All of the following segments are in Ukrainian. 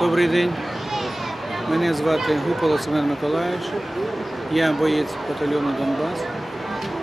Добрий день. Мене звати Гупола Семен Миколаївич. Я боєць батальйону Донбас.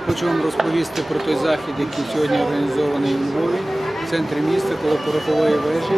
Хочу вам розповісти про той захід, який сьогодні організований у Львові, в центрі міста коло порохової вежі,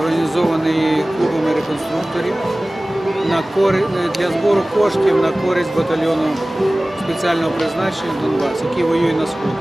організований клубами реконструкторів на кори... для збору коштів на користь батальйону спеціального призначення Донбас, який воює на сході.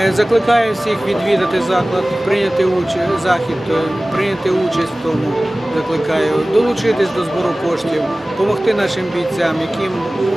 Е, Закликаю всіх відвідати заклад, прийняти участь, захід, е, прийняти участь в тому. Закликаю долучитись до збору коштів, допомогти нашим бійцям, яким ну,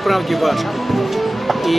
справді важко. І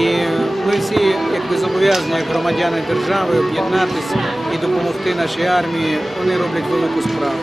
ми всі якби зобов'язані як громадяни держави об'єднатися і допомогти нашій армії. Вони роблять велику справу.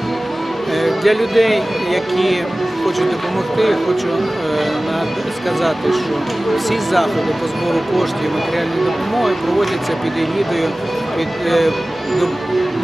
Е, Для людей, які хочуть допомогти, хочу е, сказати, що всі заходи по збору коштів і матеріальної допомоги проводяться під егідою під е,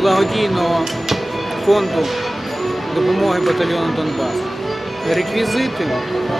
благодійного фонду допомоги батальйону Донбас. Реквізити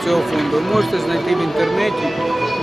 цього фонду ви можете знайти в інтернеті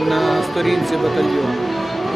на сторінці батальйону.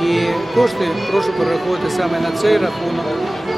І кошти прошу перераховувати саме на цей рахунок,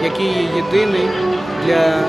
який є єдиний для е,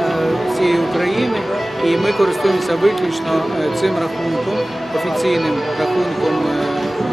всієї України. І ми користуємося виключно е, цим рахунком, офіційним рахунком е,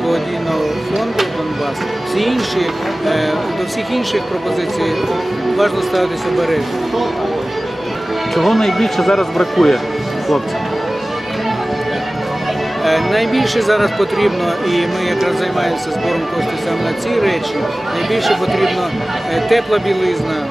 благодійного фонду Донбас. Всі інші, до всіх інших пропозицій важливо ставитися обережно. Чого найбільше зараз бракує, хлопці? Найбільше зараз потрібно, і ми якраз займаємося збором коштів саме на ці речі. Найбільше потрібно е, тепла білизна, е,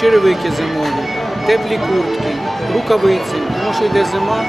черевики зимові, теплі куртки, рукавиці, тому що йде зима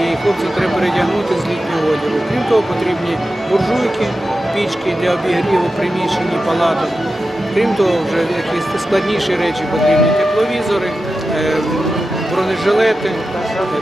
і хлопцям треба передягнути з літнього одягу. Крім того, потрібні буржуйки, пічки для обігріву приміщень і палаток. Крім того, вже якісь складніші речі потрібні тепловізори, е, бронежилети,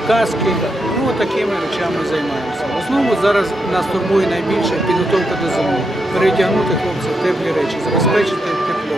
каски. Ну, такими речами займаємося. В основному зараз нас турбує найбільше підготовка до зими. Перетягнути хлопців теплі речі, забезпечити тепло,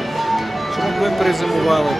щоб ми перезимували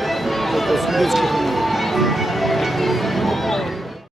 тобто, в людських умовах.